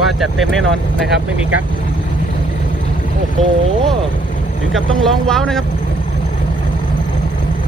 ว่าจัดเต็มแน่นอนนะครับ ไม่มีกั๊กโอ้โห ถึงกับต้องร้องว้าวนะครับ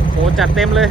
โอ้โหจัดเต็มเลย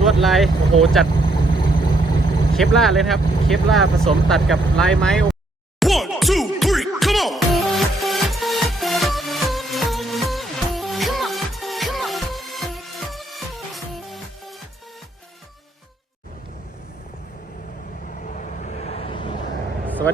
ลวดลายโอ้โหจัดเคปล่าเลยครับ เคปล่าผสมตัดกับลายไม้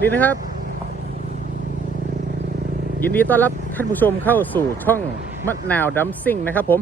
ดีนะครับ ยินดีต้อนรับท่านผู้ชมเข้าสู่ช่องมะนาวดัมซิ่งนะครับผม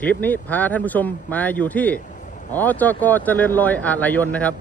คลิปนี้พาท่านผู้ชมมาอยู่ที่อจกเจริญรอยอาลายนนะครับ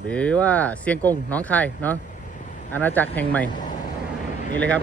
หรือว่าเซียงกงหน้องคายเนาะอาณาจักรแห่งใหม่ นี่เลยครับ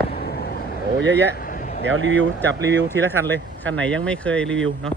โอ้เยอะแยะ เดี๋ยวรีวิวจับรีวิวทีละคันเลยคันไหนยังไม่เคยรีวิวเนาะ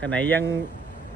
คันไหนยัง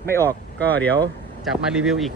ไม่ออกก็เดี๋ยวจับมารีวิวอีก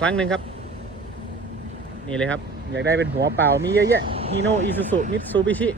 ครั้งหนึ่งครับ นี่เลยครับ อยากได้เป็นหัวเป่ามีเยอะแยะฮีโน่อิซูซุมิตซูบิชิ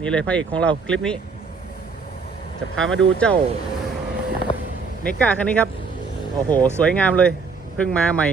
นี่เลยพระเอกของเราคลิปนี้ จะพามาดูเจ้าเมกาคันนี้ครับ โอ้โห สวยงามเลย เพิ่งมาใหม่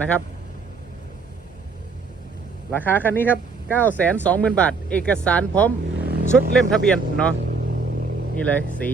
นะครับ ราคาคันนี้ครับ 920,000 บาท เอกสารพร้อมชุดเล่มทะเบียนเนาะนี่เลยสี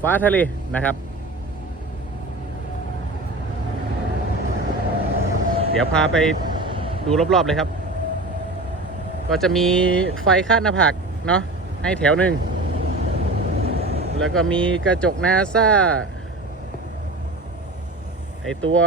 ฟ้าทะเลนะครับ ดี๋ยวพาไปดูรอบๆเลยครับ ก็จะมีไฟคาดหน้าผากเนาะให้แถวหนึ่ง แล้วก็มีกระจกนาซาไอตัว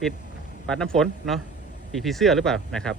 ปิดปัดน้ำฝนเนาะปีผีเสื้อหรือเปล่านะครับ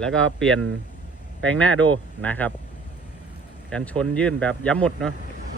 แล้วก็เปลี่ยนแปลงหน้าดูนะครับ กันชนยื่นแบบย้ำหมดเนาะ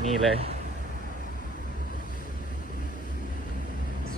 นี่เลย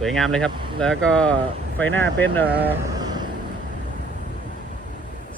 วยงามเลยครับ แล้วก็ไฟหน้าเป็น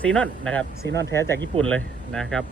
ซีนอนนะครับซีนอนแท้จากญี่ปุ่นเลยนะครับ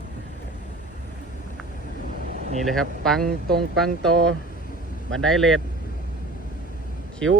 นี่เลยครับ ปังตรงปังโตบันไดเลดคิ้ว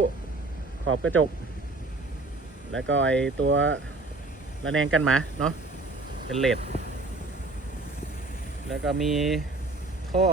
ขอบกระจก แล้วก็ไอตัวระแนงกันหมาเนาะเป็นเลดแล้วก็มีท่อ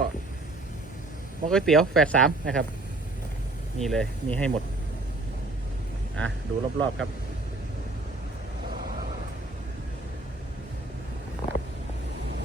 มอก๋วยเตี๋ยวแฝดสามนะครับ นี่เลยมีให้หมด อะ ดูรอบๆครับ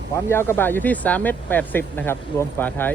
ความยาวกระบะอยู่ที่3เมตร80 นะครับ รวมฝาท้าย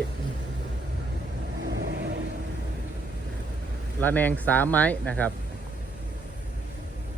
ระแนง3ไม้นะครับ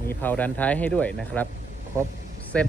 มีเผาดันท้ายให้ด้วยนะครับ ครบเซ็ต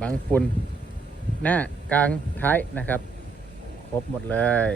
บังฝุ่น หน้ากลางท้ายนะครับ ครบหมดเลย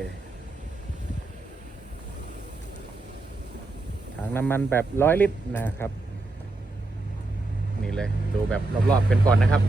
ถังน้ำมันแบบร้อยลิตรนะครับ นี่เลยดูแบบรอบๆกันก่อนนะครับ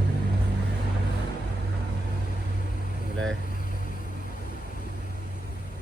นี่เลย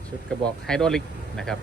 ชุดกระบอกไฮดรอลิกนะครับ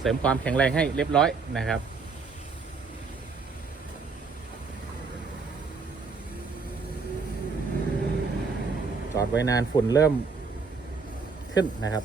เสริมความแข็งแรงให้เรียบร้อยนะครับ จอดไว้นานฝุ่นเริ่มขึ้นนะครับ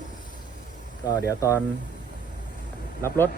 ก็เดี๋ยวตอนรับรถ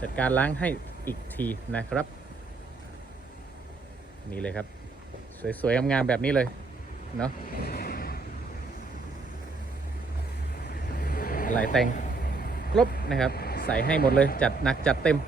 จัดการล้างให้อีกทีนะครับ นี่เลยครับ สวยๆงามๆแบบนี้เลยเนาะอะไรแต่งครบนะครับ ใส่ให้หมดเลยจัดหนักจัดเต็ม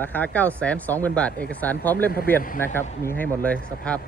ราคา 9 2 0 0 0 0 บาท เอกสารพร้อมเล่มทะเบียนนะครับ มีให้หมดเลยสภาพ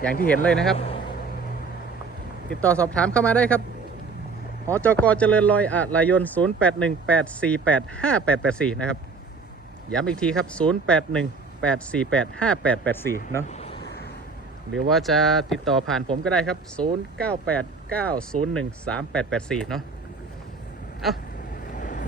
อย่างที่เห็นเลยนะครับ ติดต่อสอบถามเข้ามาได้ครับหอจกเจริญรอยอะลายน0818485884 นะครับ ย้ำอีกทีครับ 0818485884 เนาะหรือว่าจะติดต่อผ่านผมก็ได้ครับ 0989013884 เนาะเอา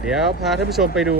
เดี๋ยวพาท่านผู้ชมไปดู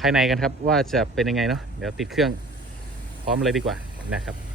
ภายในกันครับว่าจะเป็นยังไงเนาะเดี๋ยวติดเครื่องพร้อมเลยดีกว่านะครับ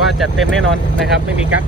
ว่าจัดเต็มแน่นอนนะครับ ไม่มีกั๊ก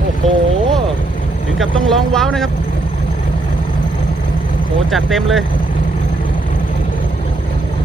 โอ้โห ถึงกับต้องลองว้าวนะครับโอ้โหจัดเต็มเลย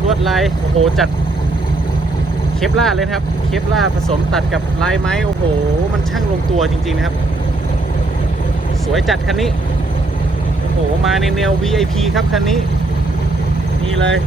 ลวดลายโอ้โหจัดเคปล่าเลยครับเคปล่าผสมตัดกับลายไม้โอ้โห มันช่างลงตัวจริง ๆ นะครับ สวยจัดคันนี้โอ้โหมาในแนว VIP ครับคันนี้ นี่เลย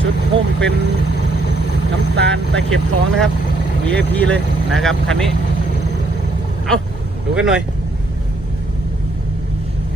ชุดหุ้มเป็น น้ำตาลตะเข็บทองนะครับ VIP เลยนะครับคันนี้ เอาดูกันหน่อย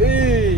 อ้ย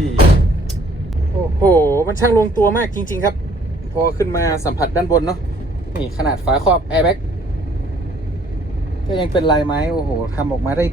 โอ้โห มันช่างลงตัวมากจริง ๆ ครับ พอขึ้นมาสัมผัสด้านบนเนาะนี่ขนาดฝาครอบแอร์แบ็กก็ยังเป็นลายไม้ โอ้โหทำออกมาได้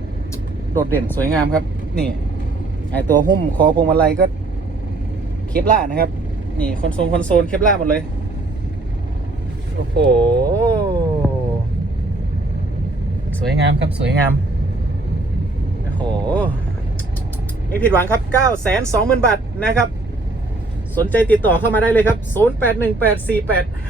โดดเด่นสวยงามครับ นี่ไอตัวหุ้มคอพวงมาลัยก็เคปล่านะครับ นี่คอนโซลคอนโซลเคปล่าหมดเลย โอ้โห สวยงามครับสวยงาม โอ้โห ไม่ผิดหวังครับ 9 2 0 0 0 0 บาทนะครับ สนใจติดต่อเข้ามาได้เลยครับ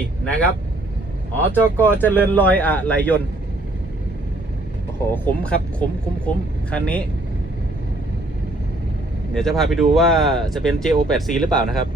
0818485884 นะครับอ๋อจกเจริญลอยอะไหลยน์โอ้โหคุ้มครับคุ้มคุ้มคุ้มคันนี้ เดี๋ยวจะพาไปดูว่าจะเป็น JO8C หรือเปล่านะครับ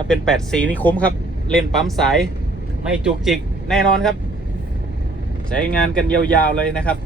ถ้าเป็น 8C นี่คุ้มครับ เล่นปั๊มสาย ไม่จุกจิกแน่นอนครับ ใช้งานกันยาวๆเลยนะครับ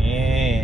นี่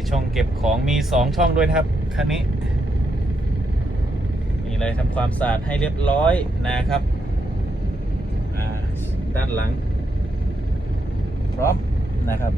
ช่องเก็บของมี2ช่องด้วยครับคันนี้นี่เลยทำความสะอาดให้เรียบร้อยนะครับด้านหลัง พร้อมนะครับ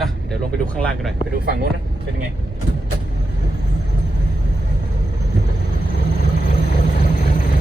อะ เดี๋ยวลงไปดูข้างล่างกันหน่อย ไปดูฝั่งนู้นนะ เป็นยังไง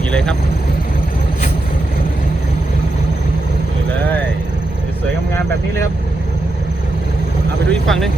นี่เลยครับนี่เลยสวยงามแบบนี้เลยครับ เอาไปดูอีกฝั่งหนึ่ง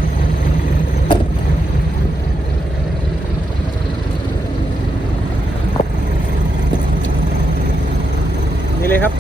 นี่เลยครับ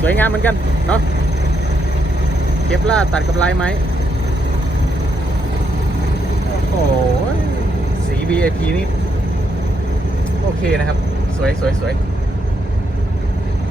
สวยงามเหมือนกัน เนาะเคปล่าตัดกับลายไม้ โอ้โห สี VIP นี่ โอเคนะครับ สวยสวยสวย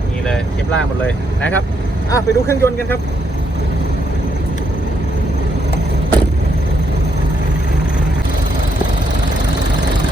นี่เลยเคปล่าหมดเลยนะครับอะไปดูเครื่องยนต์กันครับ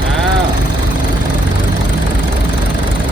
อ้าว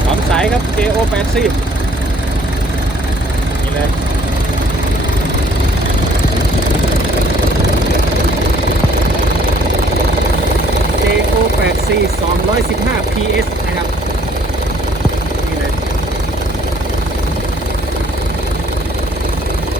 ปั๊มสายครับ JO80 นี่เลย cc 215 PS นะครับ นี่เลย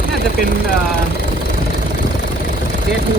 น่าจะเป็นเอ่อ J2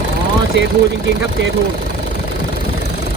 อ๋อ J2 จริง ๆ ครับ J2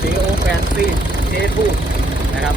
JO8C J2 นะครับ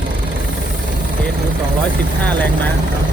J2 215 แรงม้าครับ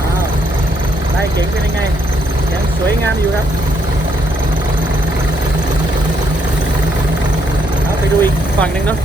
อ้าวไล่เก๋งเป็นยังไงยังสวยงามอยู่ครับ เอาไป ดูอีกฝั่งหนึ่งเนาะ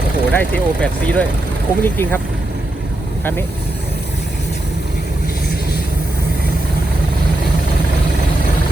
โอ้โห ได้ CO8C ด้วย คุ้มจริง ๆ ครับคันนี้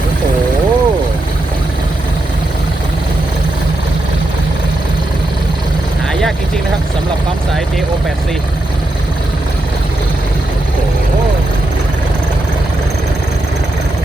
โอ้โห หายากจริงๆนะครับสำหรับปั๊มสาย JO8C โอ้โห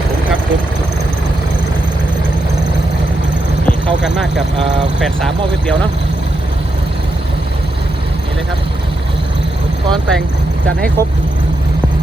คุ้มครับคุ้มนี่เข้า กันมากกับแปดสามหม้อก๋วยเตี๋ยวเนาะนี่เลยครับอุปกรณ์แต่งจัดให้ครบ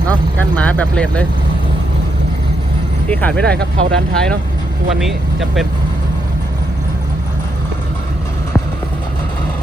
เนาะกันหมาแบบเลดเลย ที่ขาดไม่ได้ครับเทาด้านท้ายเนาะทุกวันนี้จะเป็น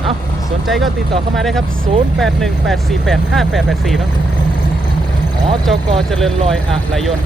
เอาสนใจก็ติดต่อเข้ามาได้ครับ 0818485884เนาะอ๋อจกเจริญลอยอะไหลยน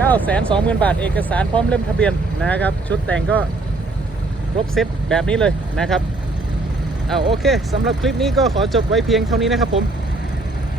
920,000 บาท เอกสารพร้อมเล่มทะเบียนนะครับ ชุดแต่งก็ครบเซตแบบนี้เลยนะครับเอาโอเคสำหรับคลิปนี้ก็ขอจบไว้เพียงเท่านี้นะครับผม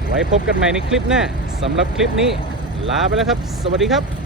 ไว้พบกันใหม่ในคลิปหน้าสำหรับคลิปนี้ลาไปแล้วครับ สวัสดีครับ